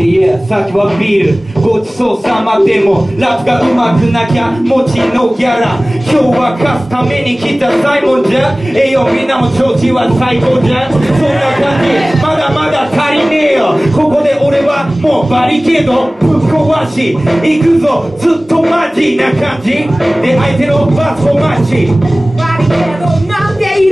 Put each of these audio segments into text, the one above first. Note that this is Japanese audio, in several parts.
いや先はビール。ごちそうさまでもラップがうまくなきゃ持ちのギャラ。今日は貸すために来たサイモンじゃ。栄養みんなも調子は最高じゃ。そんな感じ。まだまだ足りねえよ。ここで俺はもうバリケード。ぶっ壊し。行くぞ。ずっとマジな感じ。で相手のバスを待ち。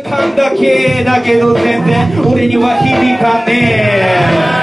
ねえ声かんだけだけど全然俺には響かねえ。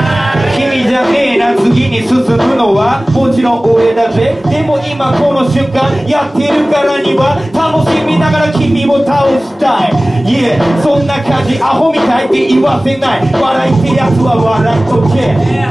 君じゃねえな次に進むのはもちろん俺だぜ。でも今この瞬間やってるからには楽しみながら君を倒したい。Yeah そんな感じアホみたいって言わせない。笑いってやつは笑っとけ。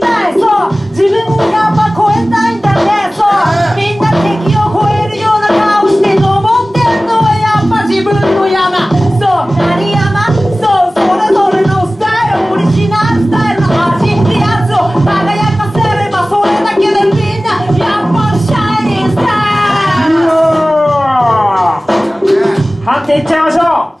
判定いっちゃいましょ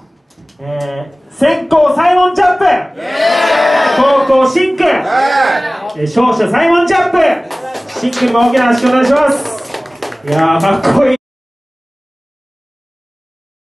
う、えー、先行サイモンジャンプ。後攻シンク、えー勝者サイモンジャンプ。シンクにも大きな拍手お願いします。いやーかっこいい